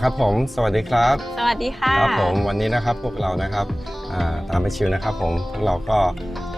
สวัสดีครับ สวัสดีค่ะ ครับผมวันนี้นะครับพวกเรานะครับอ่าตามไปชิวนะครับผมพวกเราก็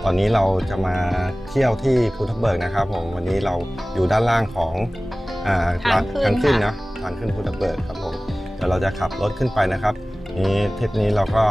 ตอนนี้เราจะมาเที่ยวที่ภูทับเบิกนะครับผมวันนี้เราอยู่ด้านล่างของอ่าทางขึ้นทางขึ้นค่ะนะทางขึ้นภูทับเบิกครับผมเดี๋ยวเราจะขับรถขึ้นไปนะครับนี้ทริปนี้เราก็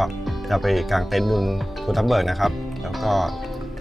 จะไปกางเต็นท์บนภูทับเบิกนะครับ แล้วก็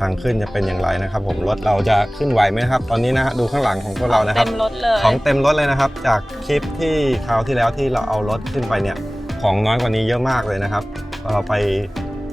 ทางขึ้นจะเป็นอย่างไรนะครับผมรถเราจะขึ้นไหวไหมครับ ตอนนี้นะฮะดูข้างหลังของพวกเรานะครับ เต็มรถเลยของเต็มรถเลยนะครับ จากคลิปที่คราวที่แล้วที่เราเอารถขึ้นไปเนี่ยของน้อยกว่านี้เยอะมากเลยนะครับก็เราไป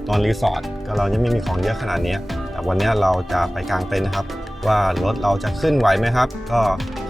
นอนรีสอร์ทก็เรายังไม่มีของเยอะขนาดนี้แต่วันนี้เราจะไปกางเต็นท์นะครับ ว่ารถเราจะขึ้นไหวไหมครับ ก็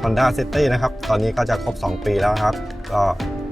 Honda City นะครับ ตอนนี้ก็จะครบ 2 ปีแล้วครับ ก็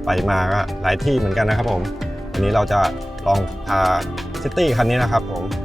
ไปมาก็หลายที่เหมือนกันนะครับผม วันนี้เราจะลองพา City คันนี้นะครับผมอ่า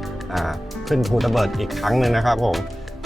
ขึ้นภูตะเบิดอีกครั้งหนึ่งนะครับผม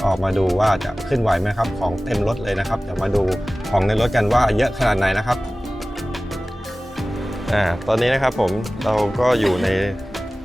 ออกมาดูว่าจะขึ้นไหวไหมครับ ของเต็มรถเลยนะครับเดี๋ยวมาดูของในรถกันว่าเยอะขนาดไหนนะครับอ่าตอนนี้นะครับผมเราก็อยู่ใน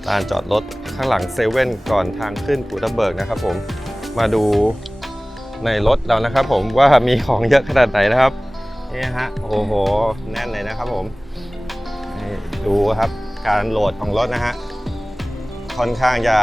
ลานจอดรถข้างหลังเซเว่นก่อนทางขึ้นปูตะเบิกนะครับผมมาดูในรถเรานะครับ ผมว่ามีของเยอะขนาดไหนนะครับนี่ฮะโอ้โหแน่นเลยนะครับผมนี่ดูครับการโหลดของรถนะฮะ ค่อนข้างจะ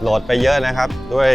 โหลดไปเยอะนะครับ ด้วย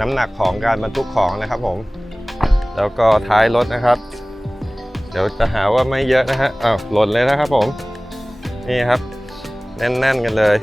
น้ำหนักของการบรรทุกของนะครับผม แล้วก็ท้ายรถนะครับ เดี๋ยวจะหาว่าไม่เยอะนะฮะอ้าวหล่นเลยนะครับผม นี่ครับ แน่นๆกันเลย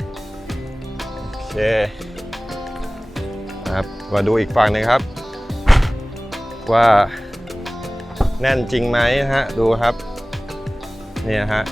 โอเคครับมาดูอีกฝั่งหนึงครับ ว่าแน่นจริงไหมฮะดูครับ เนี่ยฮะ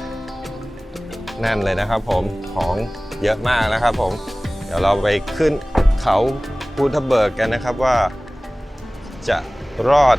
แน่นเลยนะครับผมของ เยอะมากนะครับผม เดี๋ยวเราไปขึ้นเขาภูทับเบิกกันนะครับว่า จะรอด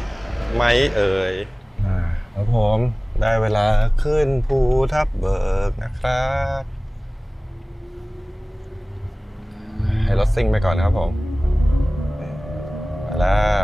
ไหมเอ่ยอ่าครับผมได้เวลาขึ้นภูทับเบิกนะครับ ให้รถซิ่งไปก่อนนะครับผมมาแล้ว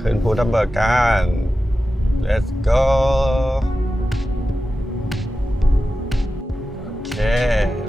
ขึ้นภูทับเบิกกัน let's go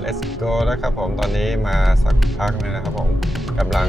let's go นะครับผมตอนนี้มาสักพักหนึงนะครับผมกำลัง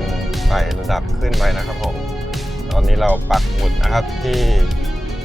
ไต่ระดับขึ้นไปนะครับผม ตอนนี้เราปักหมุดนะครับที่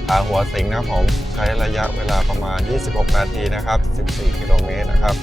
ผาหัวสิงนะครับผมใช้ระยะเวลาประมาณ 26 นาทีนะครับ 14 กิโลเมตรนะครับ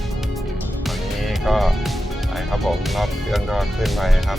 ตอนนี้ก็ไปครับผมรอบเครื่องก็ขึ้นไปครับ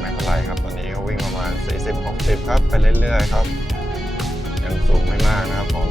ไม่เท่าไรครับ ตอนนี้วิ่งประมาณ 40-60 ครับไปเรื่อยๆครับยังสูงไม่มากนะครับผม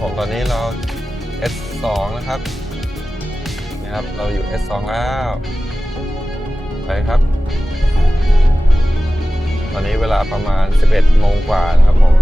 ผมตอนนี้เรา S2 นะครับนะครับ เราอยู่ S2 แล้ว ไปครับ ตอนนี้เวลาประมาณ 11 โมงกว่านะครับผม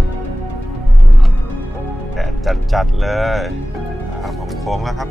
แดดจัดๆเลยอ่าผมโค้งแล้วครับ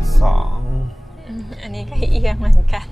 S2 อืมอันนี้ก็เอียงเหมือนกัน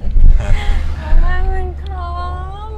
เพราะว่ามันคล้อง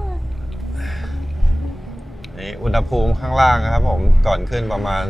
นี่ อุณหภูมิข้างล่างนะครับผมก่อนขึ้นประมาณ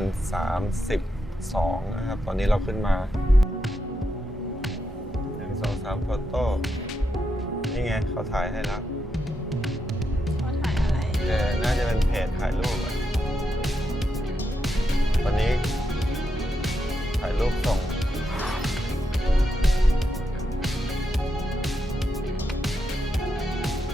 32 นะครับ ตอนนี้เราขึ้นมาหนึ่งสองสามโฟโต้นี่ไงเขาถ่ายให้แล้วเขาถ่ายอะไรเออน่าจะเป็นเพจถ่ายรูปอะวันนี้ถ่ายรูปส่ง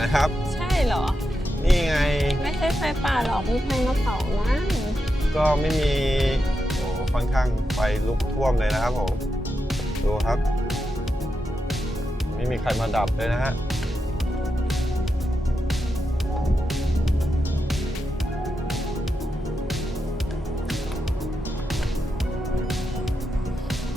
นะครับ ใช่เหรอ นี่ไง ไม่ใช่ไฟป่าหรอกมีไฟมาเผามั้งก็ไม่มีโอ้ค่อนข้างไฟลุกท่วมเลยนะครับผม ดูครับ ไม่มีใครมาดับเลยนะฮะ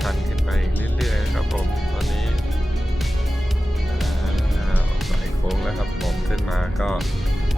ชันขึ้นไปเรื่อยๆครับผมตอนนี้สายโค้งแล้วครับผมขึ้นมาก็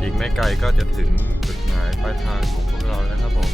อีกไม่ไกลก็จะถึงจุดหมายปลายทางของพวกเราแล้วครับผม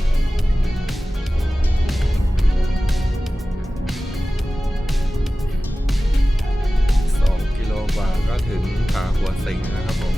สองกิโลกว่าก็ถึงผาหัวสิงนะครับผม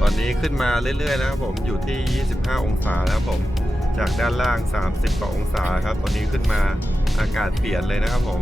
ตอนนี้ขึ้นมาเรื่อยๆนะครับผมอยู่ที่ 25 องศาแล้วผม จากด้านล่าง 30กว่าองศาครับ ตอนนี้ขึ้นมา อากาศเปลี่ยนเลยนะครับผม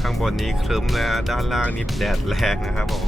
ข้างบนนี้ครึ้มแล้วด้านล่างนี่แดดแรงนะครับผม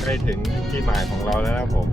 ใกล้ถึงที่หมายของเราแล้วนะครับผม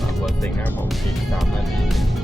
ผาหัวสิงนะครับผมอีกสามนาที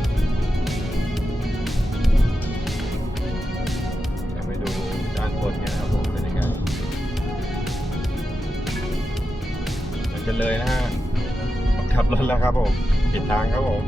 มันเลยนะฮะขับรถแล้วครับผมผิดทางครับผม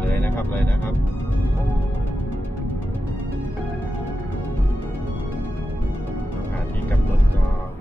เลยนะครับเลยนะครับหาที่กลับรถก่อน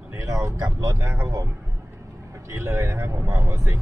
อันนี้เรากลับรถนะครับผม เมื่อกี้เลยนะครับผมมาหัวสิง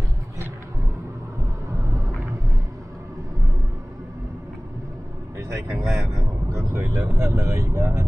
ไม่ใช่ครั้งแรกนะครับผมก็เคยเลอะเลยอีกแล้วฮะ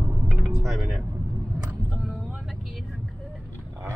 ใช่ไหมเนี่ยตรงนู้นเมื่อกี้ทางขึ้นอ๋อ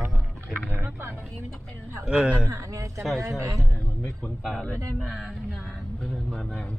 เป็นเลยเมื่อก่อนตรงนี้มันจะเป็นแถวเอออาหารเนี่ยจำใช่ได้ใช่ไหมใช่มันไม่คุ้นตาเลไม่ยได้มานาน ไม่ได้มานาน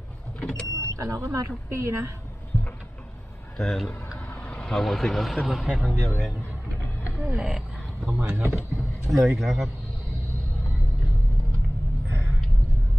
แต่เราก็มาทุกปีนะ แต่เราหัวสิงเราขึ้นรถแค่ครั้งเดียวเองนั่นแหละทำไมครับ เลยอีกแล้วครับ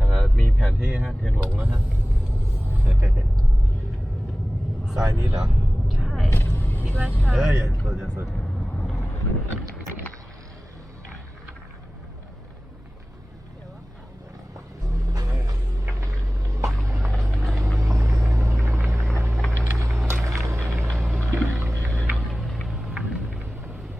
อ่ามีแผนที่ฮะยังหลงแล้วฮะ ซ้ายนี้เหรอ ใช่ คิดว่าใช่ เอ้ยอย่าสุดอย่าสุด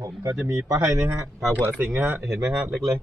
ผมก็จะมีป้ายนี่ฮะปลาหัวสิงนะฮะ เห็นไหมฮะ เล็ก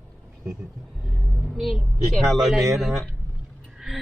มีๆอีกขียน500ไปเมลยตรนะฮะ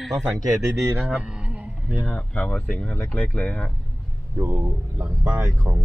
ต้องสังเกตดีๆนะครับอ่านี่ฮะผาหัวสิงห์เล็ก ๆ เลยฮะ อยู่หลังป้ายของ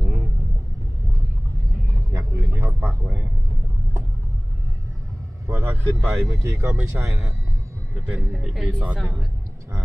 อย่างอื่นที่เขาปักไว้เพราะถ้าขึ้นไปเมื่อกี้ก็ไม่ใช่นะฮะ จะเป็นอีกรีสอร์ทหนึ่งใช่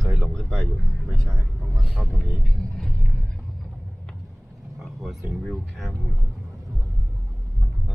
เคยหลงขึ้นไปอยู่ ไม่ใช่ ต้องมาเข้าตรงนี้ผาหัวสิงห์วิวแคมป์เรา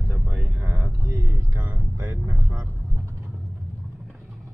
จะไปหาที่กลางเต็นท์นะครับ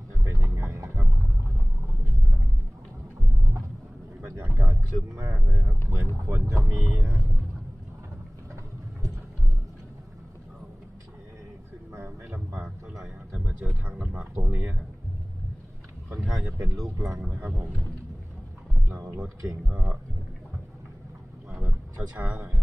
จะเป็นยังไงนะครับบรรยากาศครึ้มมากเลยครับ เหมือนฝนจะมีนะโอเคขึ้นมาไม่ลำบากเท่าไหร่ฮะแต่มาเจอทางลำบากตรงนี้ฮะค่อนข้างจะเป็นลูกลังนะครับผม เรารถเก่งก็ มาแบบช้าๆหน่อย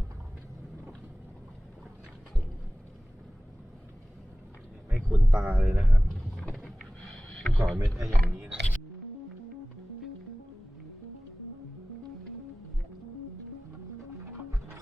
ครับไม่คุ้นตาเลยนะครับเมื่อก่อนไม่ใช่อย่างนี้นะ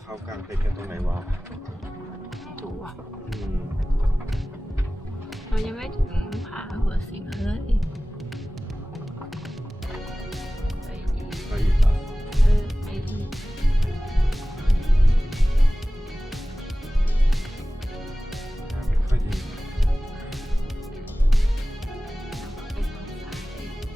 เข้ากลางเต็นท์กันตรงไหนวะถูกอะอืมเรายังไม่ถึงผาหัวสิงเลยไปอีกไปอีกเหรอเออไปอี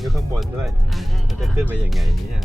กกลางเต็นท์อยู่ข้างบนด้วยอ่าได้มันจะขึ้นไปยังไงเนี่ย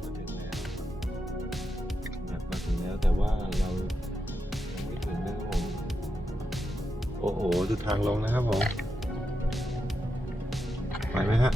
มาถึงแล้วแบบมาถึงแล้วแต่ว่าเรายังไม่ถึงนะครับผม โอ้โห ดูทางลงนะครับผม ไปไหมฮะ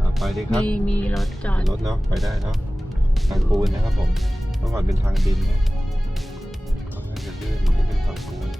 อะไปดีครับ มีมีรถจอด รถเนาะ ไปได้เนาะ ทางปูนนะครับผมเมื่อก่อนเป็นทางดินนะลื่นนี่เป็นฝั่งนู้น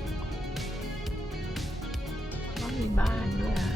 ก็มีบ้านด้วยอะ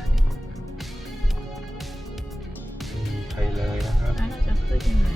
ไม่มีใครเลยนะครับแล้วเราจะขึ้นยังไง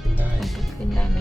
ขึ้นได้ มันจะขึ้นได้ไหม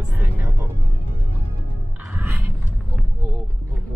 ตามหัวสิงครับผมโอ้โหโอ้โห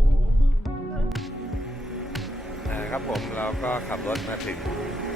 อ่าครับผมเราก็ขับรถมาถึง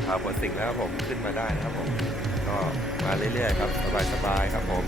ผาหัวสิงแล้วครับผมขึ้นมาได้นะครับผมก็มาเรื่อยๆครับสบายๆครับผม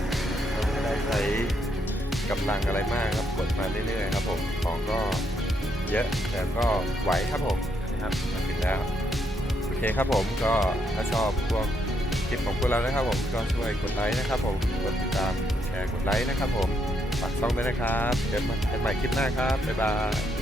เราไม่ได้ใช้กำลังอะไรมากครับกดมาเรื่อยๆครับผมของก็เยอะแต่ก็ไหวครับผมนะครับมาถึงแล้วโอเคครับผมก็ถ้าชอบพวกคลิปของพวกเรานะครับผมก็ช่วยกดไลค์นะครับผมกดติดตาม แชร์กดไลค์นะครับผมฝากช่องด้วยนะครับเดี๋ยวมาเจอกันใหม่คลิปหน้าครับบ๊ายบาย